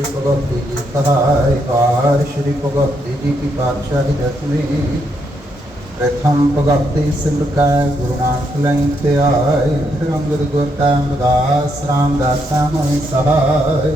ਸ਼੍ਰੀ ਭਗਵਤ ਜੀ ਸਹਾਇ ਕਾਰ ਸ਼੍ਰੀ ਭਗਵਤ ਜੀ ਕੀ ਪਾਤਸ਼ਾਹੀ ਦਸਵੀਂ। ਪ੍ਰਥਮ ਭਗਵਤੀ ਸਿੰਧ ਕੈ, ਗੁਰੂ ਨਾਨਕ ਲਈ ਤੇ ਆਏ ਫਿਰ ਅੰਗਦ ਗੁਰ ਕੈ ਅਮਦਾਸ ਰਾਮਦਾਸਾ ਹੋਈ ਸਹਾਇ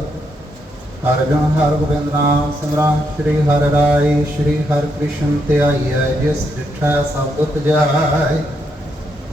ਹਰਿ ਜਨ ਹਰਿ ਗੋਬਿੰਦ ਨਾਮ ਸਿਮਰਨ, ਸ਼੍ਰੀ ਹਰਿ ਰਾਈ ਸ਼੍ਰੀ ਹਰਿ ਕ੍ਰਿਸ਼ਨ ਤੇ ਆਈਐ ਜਿਸ ਡਿਠਾ ਸਭ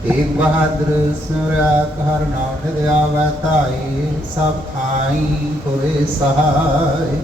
ਦੁਖ ਬਹਾਦਰ ਸੁਰਤ ਹਰ ਨਾਮ ਹਿਦਿਆ ਵੈ ਧਾਈ, ਸਭ ਥਾਈ ਹੋਏ ਸਹਾਈ।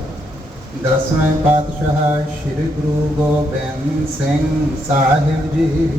ਦਸਵੇਂ ਪਾਤਸ਼ਾਹ ਸ੍ਰੀ ਗੁਰੂ ਗੋਬਿੰਦ ਸਿੰਘ ਸਾਹਿਬ ਜੀ,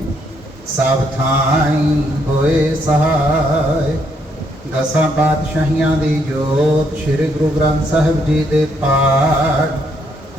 ਸਭ ਥਾਈ ਹੋਏ ਸਹਾਈ। ਦਸਾਂ ਪਾਤਸ਼ਾਹੀਆਂ ਦੀ ਜੋਤ ਸ੍ਰੀ ਗੁਰੂ ਗ੍ਰੰਥ ਸਾਹਿਬ ਜੀ ਦੇ ਪਾਠ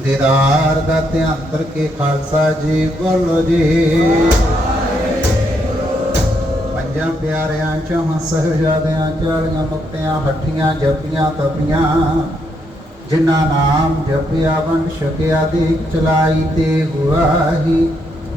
ਦੀਦਾਰ ਦਾ ਧਿਆਨ ਕਰਕੇ ਖਾਲਸਾ ਜੀ ਬੋਲੋ ਜੀ। ਪੰਜਾਂ ਪਿਆਰਿਆਂ ਚੋਂ ਸਹਿਜਾਦਿਆਂ ਚਾਲੀਆਂ ਮੁਕਤਿਆਂ ਹੱਠੀਆਂ ਜਪੀਆਂ, ਤਪੀਆਂ। ਜਿਨ੍ਹਾਂ ਨਾਮ ਜਪਿਆ ਵੰਡ ਛਕਿਆ ਦੇਖ ਚਲਾਈ ਤੇ ਗੁਆਹੀ।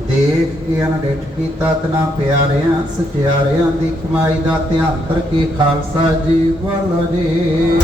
ਦੇਖ ਕੇ ਅਨਡਿਠ ਕੀਤਾ ਤਨਾ ਪਿਆਰਿਆਂ, ਸਚਿਆਰਿਆਂ ਦੀ ਕਮਾਈ ਦਾ ਧਿਆਨ ਕਰਕੇ ਖਾਲਸਾ ਜੀ ਬੋਲੋ ਜੀ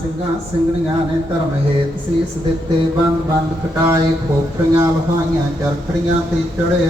ਸਿੰਘਾਂ ਸਿੰਘਣੀਆਂ ਨੇ ਧਰਮ ਹੇਤ ਸੀਸ ਦਿੱਤੇ, ਬੰਦ ਬੰਦ ਕਟਾਏ ਖੋਪਰੀਆਂ ਲਹਾਈਆਂ, ਚਰਖੜੀਆਂ ਤੇ ਚੜੇ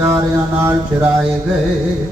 ਨਾਲ ਚਰਾਏ ਗਏ।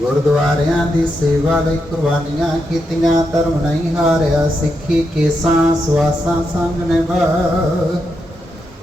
ਗੁਰਦੁਆਰਿਆਂ ਦੀ ਸੇਵਾ ਲਈ ਕੁਰਬਾਨੀਆਂ ਕੀਤੀਆਂ, ਧਰਮ ਨਹੀਂ ਹਾਰਿਆ, ਸਿੱਖੀ ਕੇਸਾਂ, ਸਵਾਸਾਂ ਸੰਗ ਨਿਭਾ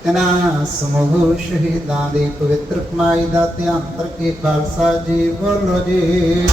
ਤਨਾ ਸਮੂਹ ਸ਼ਹੀਦਾਂ ਦੀ ਪਵਿੱਤਰ ਕਮਾਈ ਦਾ ਧਿਆਨ ਕਰਕੇ ਖਾਲਸਾ ਜੀ, ਬੋਲੋ ਜੀ।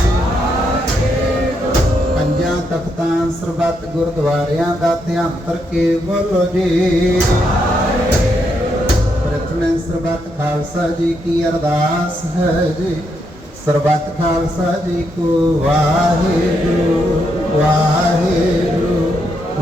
ਪੰਜਾਂ ਸਰਬੱਤ ਗੁਰਦੁਆਰਿਆਂ ਦਾ ਧਿਆਨ ਕਰਕੇ ਬੋਲੋ ਜੀ। ਪ੍ਰਥਮੇ ਸਰਬੱਤ ਖਾਲਸਾ ਜੀ ਕੀ ਅਰਦਾਸ ਹੈ ਜੀ। ਸਰਬੱਤ ਖਾਲਸਾ ਜੀ ਕੋ ਵਾਹਿਗੁਰੂ ਵਾਹਿਗੁਰੂ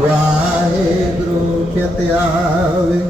ਵਾਹਿਗੁਰੂ, ਚਿਤ ਆਵੇ।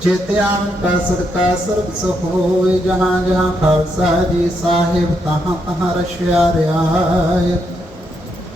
ਚਿਤ ਆਵਨ ਕਾ ਸਦਕਾ ਸਰਬ ਸੁਖ ਹੋਏ ਜਹਾਂ ਜਹਾਂ ਖਾਲਸਾ ਜੀ ਸਾਹਿਬ, ਤਹਾਂ ਤਹਾਂ ਰਸ਼ਿਆ ਰਿਆਇਤ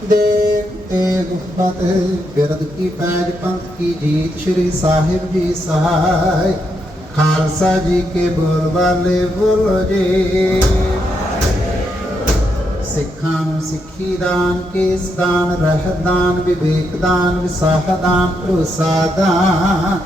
ਦੇ ਤੇਗ ਫਤਿਹ ਬਿਰਦ ਕੀ ਪੈਜ ਪੰਥ ਕੀ ਜੀਤ ਸ਼੍ਰੀ ਸਾਹਿਬ ਜੀ ਸਹਾਇ ਖਾਲਸਾ ਜੀ ਕੇ ਬੋਲ ਵਾਲੇ ਜੀ। ਸਿੱਖਾਂ ਨੂੰ ਸਿੱਖੀ ਦਾਨ, ਕੇਸ ਦਾਨ, ਰਹਿਤ ਵਿਵੇਕ ਦਾਨ, ਵਿਸਾਖ ਦਾਨ, ਭਰੋਸਾ ਦਾਨ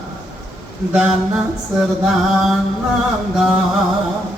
ਦਾਨ, ਸਰਦਾਨ, ਨਾਮ ਦਾਨ।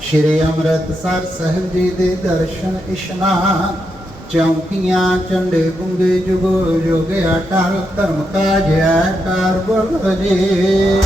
ਸ਼੍ਰੀ ਅੰਮ੍ਰਿਤਸਰ ਸਾਹਿਬ ਜੀ ਦੇ ਦਰਸ਼ਨ ਇਸ਼ਨਾਨ ਚੌਂਕੀਆਂ ਚੰਡੇ ਗੁੰਗੇ ਜੁਗੋ ਜੋਗ ਅਟਲ ਧਰਮ ਕਾ ਜੈਕਾਰ ਬੋਲੋ ਜੀ।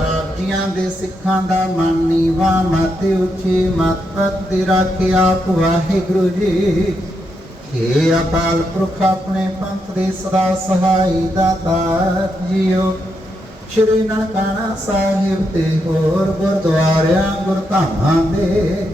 ਆਪ ਦੇ ਸਿੱਖਾਂ ਦਾ ਮਨ ਨੀਵਾ, ਮਤ ਉੱਚੀ, ਮਤ ਪਤੀ ਰੱਖਿਆ ਆਪ ਵਾਹਿਗੁਰੂ ਜੀ। ਹੇ ਅਕਾਲ ਪੁਰਖ, ਆਪਣੇ ਪੰਥ ਦੇ ਸਦਾ ਸਹਾਈ ਦਾਤਾ ਜੀਓ। ਸ਼੍ਰੀ ਨਨਕਾਣਾ ਸਾਹਿਬ ਤੇ ਹੋਰ ਗੁਰਦੁਆਰਿਆਂ, ਗੁਰਧਾਮਾਂ ਦੇ,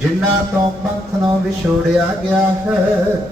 ਜਿਨ੍ਹਾਂ ਤੋਂ ਪੰਥ ਨੂੰ ਵਿਛੋੜਿਆ ਗਿਆ ਹੈ।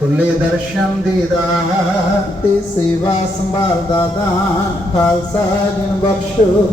ਖੁੱਲੇ ਦਰਸ਼ਨ ਦੀਦਾਰ ਤੇ ਸੇਵਾ ਸੰਭਾਲ ਦਾ ਦਾਨ। ਖਾਲਸਾ ਜਨ ਬਖਸ਼ੋ।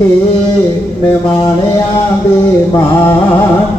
ਹੇ ਮਹਿਮਾਨਿਆਂ ਦੇ ਮਾਨ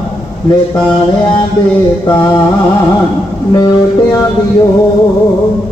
ਨੇਤਾਣਿਆਂ ਦੇ ਤਾਨ ਨਿਉਟਿਆਂ ਦਿਓ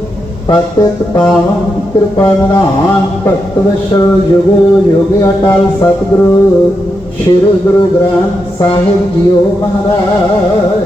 ਪਤਿਤ ਪਾਵਨ, ਕਿਰਪਾ ਨਿਧਾਨ, ਭਗਤ ਵਿਸ਼ਵ, ਜੁਗੋ ਯੁਗ ਅਟਲ ਸਤਿਗੁਰੂ। ਸ਼੍ਰੀ ਗੁਰੂ ਗ੍ਰੰਥ ਸਾਹਿਬ ਜੀਓ ਮਹਾਰਾਜ।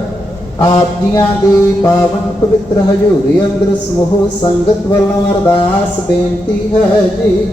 ਆਪ ਜੀਆਂ ਦੀ ਪਾਵਨ ਪਵਿੱਤਰ ਹਜ਼ੂਰੀ ਅੰਦਰ ਸਮੂਹ ਸੰਗਤ ਵੱਲੋਂ ਅਰਦਾਸ ਬੇਨਤੀ ਹੈ ਜੀ।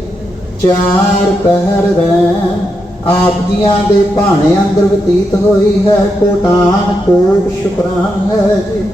ਚਾਰ ਪਹਿਰ ਰਹਿ ਆਪ ਜੀਆਂ ਦੇ ਭਾਣੇ ਅੰਦਰ ਬਤੀਤ ਹੋਈ ਹੈ। ਕੋਟਾਨ ਕੋਟ ਸ਼ੁਕਰਾਨ ਹੈ ਜੀ।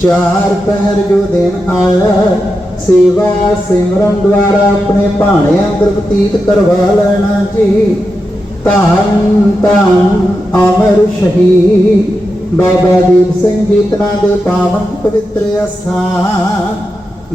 ਚਾਰ ਪਹਿਰ ਜੋ ਦਿਨ ਆਇਆ, ਸੇਵਾ ਸਿਮਰਨ ਦੁਆਰਾ ਆਪਣੇ ਭਾਣੇ ਅੰਦਰ ਬਤੀਤ ਕਰਵਾ ਲੈਣਾ ਜੀ। ਧੰਨ ਧੰਨ ਅਮਰ ਸ਼ਹੀਦ। ਬਾਬਾ ਦੀਪ ਸਿੰਘ ਜੀ ਦੇ ਪਾਵਨ ਪਵਿੱਤਰ ਅਸਥਾਨ।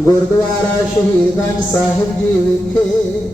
ਗੁਰਦੁਆਰਾ ਸ਼ਹੀਦਗੰਜ ਸਾਹਿਬ ਜੀ ਵਿਖੇ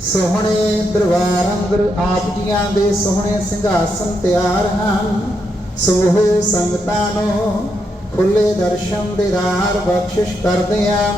ਸੋਹਣੇ ਦਰਬਾਰ ਅੰਦਰ ਆਪ ਜੀਆਂ ਦੇ ਸੋਹਣੇ ਸਿੰਘਾਸਨ ਤਿਆਰ ਹਨ। ਸਮੂਹ ਸੰਗਤਾਂ ਨੂੰ ਖੁੱਲੇ ਦਰਸ਼ਨ ਦੇ ਰਾਰ ਬਖਸ਼ਿਸ਼ ਕਰਦੇ ਆ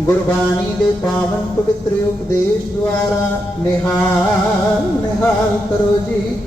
ਗੁਰਬਾਣੀ ਦੇ ਪਾਵਨ ਪਵਿੱਤਰ ਉਪਦੇਸ਼ ਦੁਆਰਾ ਨਿਹਾਲ ਨਿਹਾਲ ਕਰੋ ਜੀ।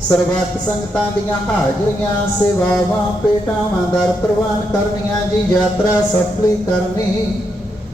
ਸਰਬੱਤ ਸੰਗਤਾਂ ਦੀਆਂ ਹਾਜ਼ਰੀਆਂ, ਸੇਵਾਵਾਂ ਪੇਟਾਵਾਂ ਦਰ ਪ੍ਰਵਾਨ ਕਰਨੀਆਂ ਜੀ, ਯਾਤਰਾ ਸਫਲੀ ਕਰਨੀ।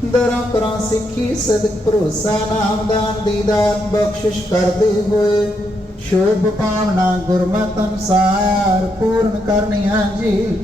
ਦਰਾਂ ਕਰਾਂ ਸਿੱਖੀ, ਸਦਕ ਭਰੋਸਾ ਨਾਮਦਾਨ ਦੀਦਾਤ ਬਖਸ਼ਿਸ਼ ਕਰਦੇ ਹੋਏ ਸ਼ੋਭ ਪਾਵਨਾ ਗੁਰਮਤਿ ਅਨੁਸਾਰ ਪੂਰਨ ਕਰਨੀਆਂ ਜੀ।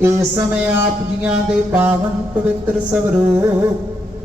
ਇਸ ਸਮੇਂ ਆਪ ਜੀਆਂ ਦੇ ਪਾਵਨ ਪਵਿੱਤਰ ਸਵਰੂਪ,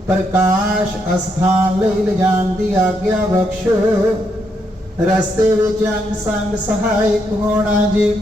ਪ੍ਰਕਾਸ਼ ਅਸਥਾਨ ਲਈ ਲਿਜਾਣ ਦੀ ਆਗਿਆ ਬਖਸ਼ੋ। ਰਸਤੇ ਵਿੱਚ ਅੰਗ ਸੰਗ ਸਹਾਇਕ ਹੋਣਾ ਜੀ,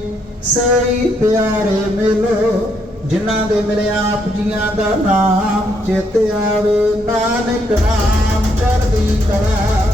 ਸਹੀ ਪਿਆਰੇ ਮਿਲੋ। ਜਿਨ੍ਹਾਂ ਦੇ ਮਿਲੇ ਆਪ ਜੀਆਂ ਦਾ ਨਾਮ ਚਿਤ ਆਵੇ ਨਾਨਕ ਨਾਮ ਚੜ੍ਹਦੀ ਕਲਾ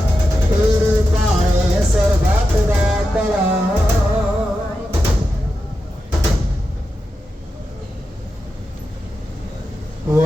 ਤੇਰੇ ਭਾਣੇ ਸਰਬੱਤ ਦਾ ਭਲਾ